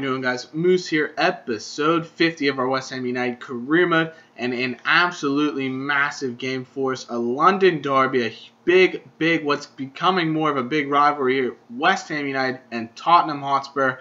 we doing, guys? Moose here, episode 50 of our West Ham United career mode, and an absolutely massive game for us. A London derby, a big, big, what's becoming more of a big rivalry here. West Ham United and Tottenham Hotspur.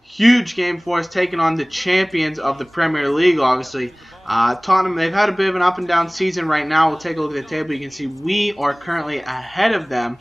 Huge game for us, taking on the champions of the Premier League, obviously. Uh, Tottenham, they've had a bit of an up and down season right now. We'll take a look at the table. You can see we are currently ahead of them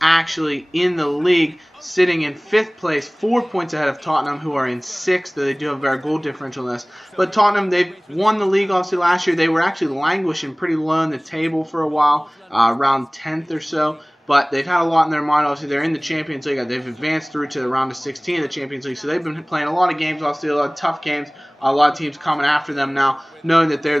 actually in the league, sitting in fifth place, four points ahead of Tottenham, who are in sixth. though They do have a very goal differential this. But Tottenham, they've won the league obviously last year. They were actually languishing pretty low in the table for a while, uh, around 10th or so. But they've had a lot in their mind. Obviously, they're in the Champions League. They've advanced through to the round of 16 of the Champions League. So they've been playing a lot of games, obviously, a lot of tough games. A lot of teams coming after them now, knowing that they're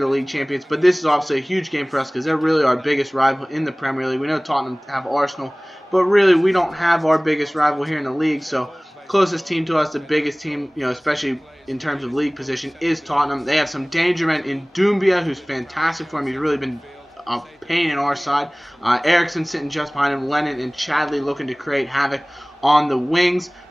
the league champions. But this is obviously a huge game for us because they're really our biggest rival in the Premier League. We know Tottenham have Arsenal, but really we don't have our biggest rival here in the league. So closest team to us, the biggest team, you know, especially in terms of league position, is Tottenham. They have some danger men in Doumbia, who's fantastic for him. He's really been a pain in our side. Uh, Eriksen sitting just behind him. Lennon and Chadli looking to create havoc on the wings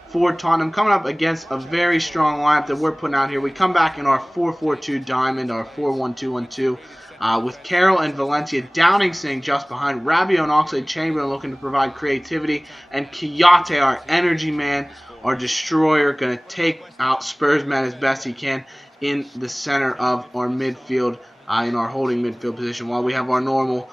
for Tottenham. Coming up against a very strong lineup that we're putting out here. We come back in our 4-4-2 diamond, our 4-1-2-1-2. Uh, with Carroll and Valencia Downing sitting just behind. Rabiot and Oxlade Chamberlain looking to provide creativity. And Kouyaté, our energy man, our destroyer, going to take out Spurs men as best he can in the center of our midfield uh, in our holding midfield position. While we have our normal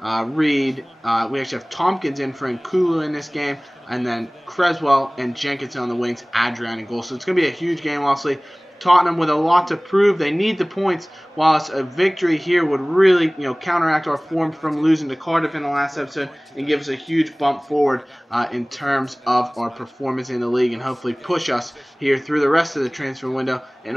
uh, Reed, uh, we actually have Tompkins in for Nkoulou in this game, and then Cresswell and Jenkins on the wings, Adrian and goal. So it's going to be a huge game, obviously. Tottenham with a lot to prove. They need the points, whilst a victory here would really, you know, counteract our form from losing to Cardiff in the last episode and give us a huge bump forward uh, in terms of our performance in the league and hopefully push us here through the rest of the transfer window and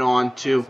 on to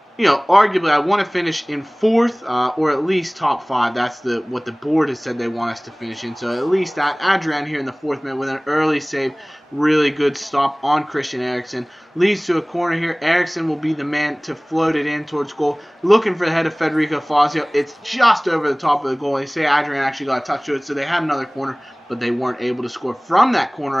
you know, arguably, I want to finish in fourth uh, or at least top five. That's the what the board has said they want us to finish in. So at least that Adrian here in the fourth minute with an early save, really good stop on Christian Eriksen leads to a corner here. Eriksen will be the man to float it in towards goal, looking for the head of Federico Fazio. It's just over the top of the goal. They say Adrian actually got a touch to it, so they had another corner but they weren't able to score from that corner,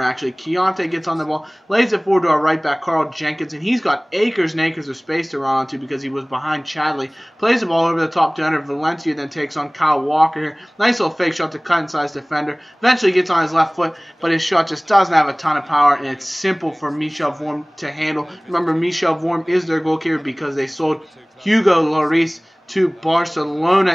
actually. Kouyaté gets on the ball, lays it forward to our right back, Carl Jenkins, and he's got acres and acres of space to run onto because he was behind Chadli. Plays the ball over the top to Enner Valencia, then takes on Kyle Walker here. Nice little fake shot to cut inside defender. Eventually gets on his left foot, but his shot just doesn't have a ton of power, and it's simple for Michel Vorm to handle. Remember, Michel Vorm is their goalkeeper because they sold Hugo Lloris to Barcelona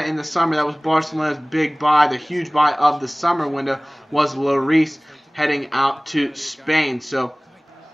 in the summer. That was Barcelona's big buy. The huge buy of the summer window was Lloris heading out to Spain. So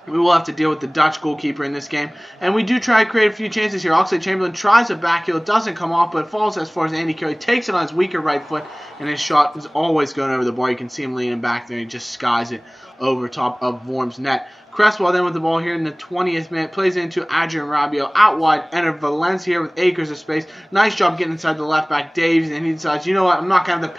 we will have to deal with the Dutch goalkeeper in this game. And we do try to create a few chances here. Oxlade Chamberlain tries a back heel. It doesn't come off, but falls as far as Andy Carroll. Takes it on his weaker right foot, and his shot is always going over the bar. You can see him leaning back there. He just skies it over top of Vorm's net. Cresswell then with the ball here in the 20th minute. Plays into Adrian Rabiot. Out wide, Enner Valencia here with acres of space. Nice job getting inside the left back, Davies. And he decides, you know what, I'm not going to have the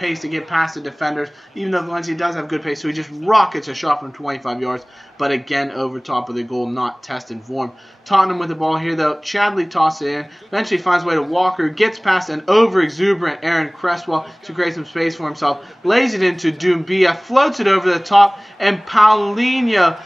pace to get past the defenders, even though Valencia does have good pace. So he just rockets a shot from 25 yards. But again, over top of the goal, not tested Vorm. Tottenham with the ball here, though. Chadli tosses it in. Eventually finds a way to Walker. Gets past an over-exuberant Aaron Cresswell to create some space for himself. Lays it into Doumbia. Floats it over the top. And Paulinho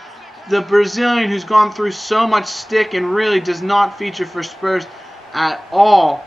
the Brazilian who's gone through so much stick and really does not feature for Spurs at all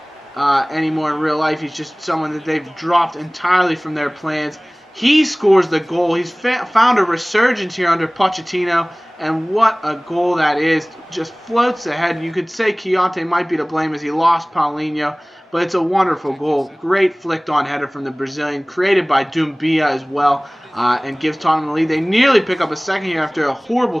uh, anymore in real life. He's just someone that they've dropped entirely from their plans. He scores the goal. He's found a resurgence here under Pochettino, and what a goal that is. Just floats ahead. You could say Kouyaté might be to blame as he lost Paulinho, but it's a wonderful goal. Great flicked on header from the Brazilian, created by Doumbia as well, uh, and gives Tottenham the lead. They nearly pick up a second here after a horrible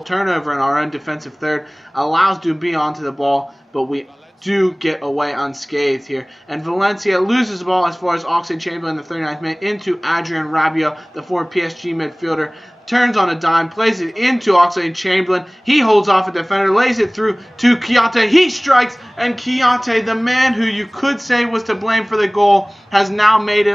turnover in our own defensive third. Allows Doumbia onto the ball, but we do get away unscathed here. And Valencia loses the ball as far as Oxlade Chamberlain in the 39th minute into Adrian Rabiot, the former PSG midfielder turns on a dime, plays it into Oxlade Chamberlain. He holds off a defender, lays it through to Kouyaté. He strikes, and Kouyaté, the man who you could say was to blame for the goal, has now made it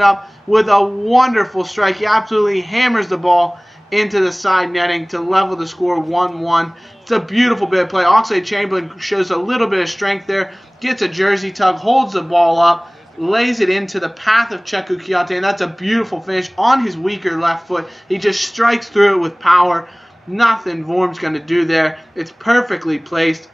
up with a wonderful strike. He absolutely hammers the ball into the side netting to level the score 1-1. It's a beautiful bit of play. Oxlade Chamberlain shows a little bit of strength there, gets a jersey tug, holds the ball up, lays it into the path of Cheikhou Kouyaté, and that's a beautiful finish on his weaker left foot. He just strikes through it with power. Nothing Vorm's going to do there. It's perfectly placed.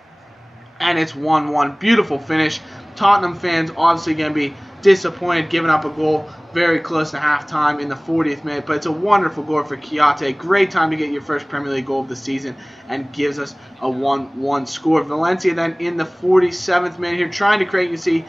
And it's 1-1. Beautiful finish. Tottenham fans obviously going to be disappointed giving up a goal very close to halftime in the 40th minute. But it's a wonderful goal for Kouyaté. Great time to get your first Premier League goal of the season and gives us a 1-1 score. Valencia then in the 47th minute here trying to create, you see,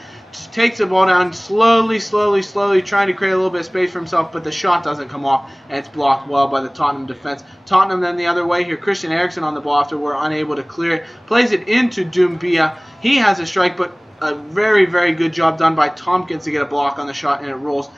takes the ball down slowly, slowly, slowly, trying to create a little bit of space for himself, but the shot doesn't come off, and it's blocked well by the Tottenham defense. Tottenham then the other way here. Christian Eriksen on the ball after we're unable to clear it. Plays it into Doumbia. He has a strike, but a very, very good job done by Tompkins to get a block on the shot, and it rolls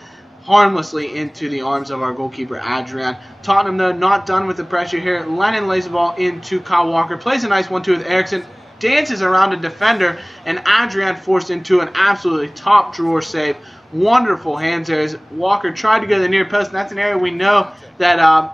harmlessly into the arms of our goalkeeper Adrian. Tottenham though not done with the pressure here. Lennon lays the ball into Kyle Walker, plays a nice one-two with Eriksen, dances around a defender, and Adrian forced into an absolutely top drawer save. Wonderful hands there as Walker tried to go to the near post, and that's an area we know that uh,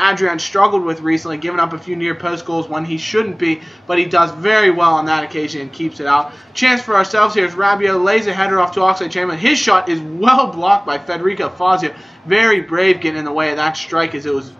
Adrian struggled with recently, giving up a few near post goals when he shouldn't be, but he does very well on that occasion and keeps it out. Chance for ourselves here is Rabiot lays a header off to Oxlade-Chamberlain. His shot is well blocked by Federico Fazio. Very brave getting in the way of that strike as it was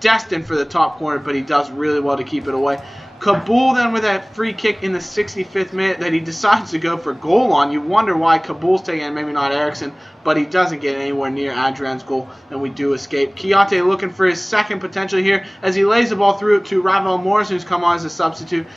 destined for the top corner, but he does really well to keep it away. Kaboul then with that free kick in the 65th minute that he decides to go for goal on. You wonder why Kaboul's taking it, maybe not Eriksen, but he doesn't get anywhere near Adrian's goal, and we do escape. Kouyaté looking for his second potential here as he lays the ball through to Ravel Morris, who's come on as a substitute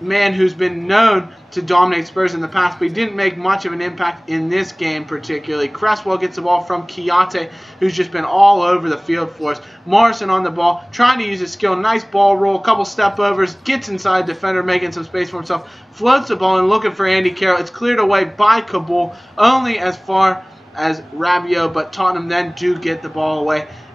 man who's been known to dominate Spurs in the past, but he didn't make much of an impact in this game particularly. Cresswell gets the ball from Kouyaté, who's just been all over the field for us. Morrison on the ball, trying to use his skill. Nice ball roll, couple step overs, gets inside defender, making some space for himself, floats the ball and looking for Andy Carroll. It's cleared away by Kaboul, only as far as Rabiot, but Tottenham then do get the ball away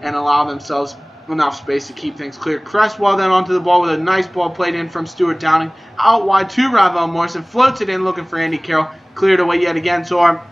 and allow themselves enough space to keep things clear. Cresswell then onto the ball with a nice ball played in from Stuart Downing. Out wide to Ravel Morrison. Floats it in looking for Andy Carroll. Cleared away yet again. So our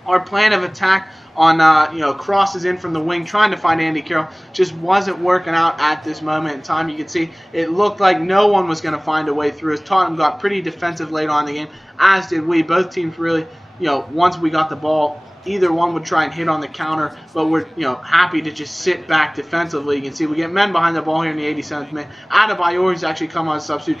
our plan of attack on uh, you know crosses in from the wing trying to find Andy Carroll just wasn't working out at this moment in time. You can see it looked like no one was going to find a way through as Tottenham got pretty defensive late on in the game, as did we. Both teams really, you know, once we got the ball either one would try and hit on the counter, but we're you know happy to just sit back defensively. You can see we get men behind the ball here in the 87th minute. Adebayor's actually come on substitute,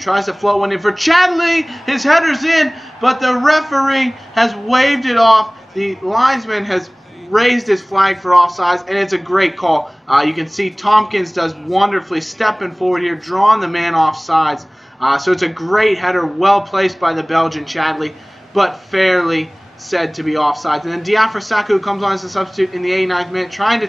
tries to float one in for Chadli. His header's in, but the referee has waved it off. The linesman has raised his flag for offsides, and it's a great call. Uh, you can see Tompkins does wonderfully stepping forward here, drawing the man off sides. Uh, so it's a great header, well placed by the Belgian Chadli, but fairly said to be offsides. And then Diafra Sakho comes on as a substitute in the 89th minute, trying to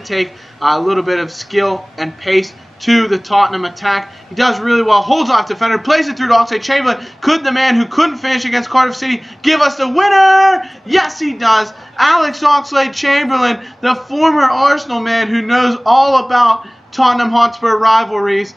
take a little bit of skill and pace to the Tottenham attack. He does really well, holds off defender, plays it through to Oxlade-Chamberlain. Could the man who couldn't finish against Cardiff City give us the winner? Yes, he does. Alex Oxlade Chamberlain, the former Arsenal man who knows all about Tottenham Hotspur rivalries.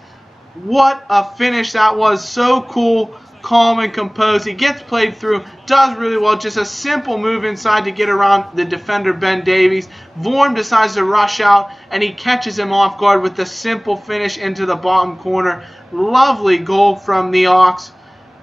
What a finish that was. So cool calm and composed. He gets played through, does really well. Just a simple move inside to get around the defender, Ben Davies. Vorm decides to rush out, and he catches him off guard with the simple finish into the bottom corner. Lovely goal from the Ox.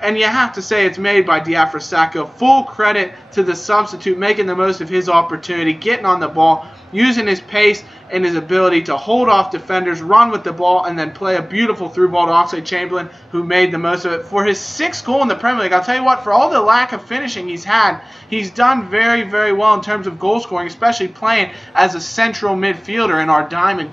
And you have to say it's made by Diafra Sakho. Full credit to the substitute making the most of his opportunity, getting on the ball, using his pace and his ability to hold off defenders, run with the ball, and then play a beautiful through ball to Oxlade Chamberlain, who made the most of it. For his sixth goal in the Premier League, I'll tell you what, for all the lack of finishing he's had, he's done very, very well in terms of goal scoring, especially playing as a central midfielder in our diamond.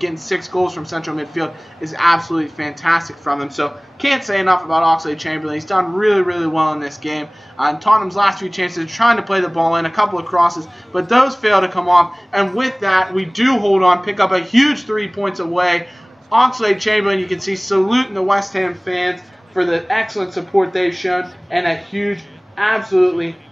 Getting six goals from central midfield is absolutely fantastic from him. So can't say enough about Oxlade Chamberlain. He's done really, really well in this game. Uh, Tottenham's last few chances, trying to play the ball in, a couple of crosses, but those fail to come off. And with that, we do hold on, pick up a huge three points away. Oxlade-Chamberlain, you can see saluting the West Ham fans for the excellent support they've shown, and a huge, absolutely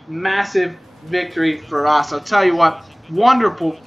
massive victory for us. I'll tell you what, wonderful,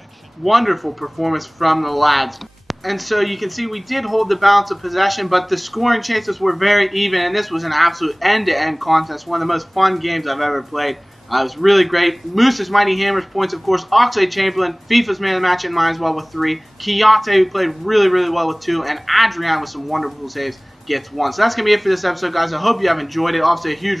wonderful performance from the lads. And so you can see we did hold the balance of possession, but the scoring chances were very even, and this was an absolute end-to-end -end contest, one of the most fun games I've ever played. Uh, it was really great. Moose's Mighty Hammers points, of course. Oxlade Chamberlain, FIFA's man of the match in mine as well with three. Kouyaté, who played really, really well with two. And Adrian with some wonderful saves gets one. So that's going to be it for this episode, guys. I hope you have enjoyed it. Obviously, a huge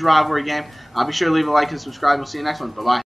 rivalry game. Uh, be sure to leave a like and subscribe. We'll see you next one. Bye-bye.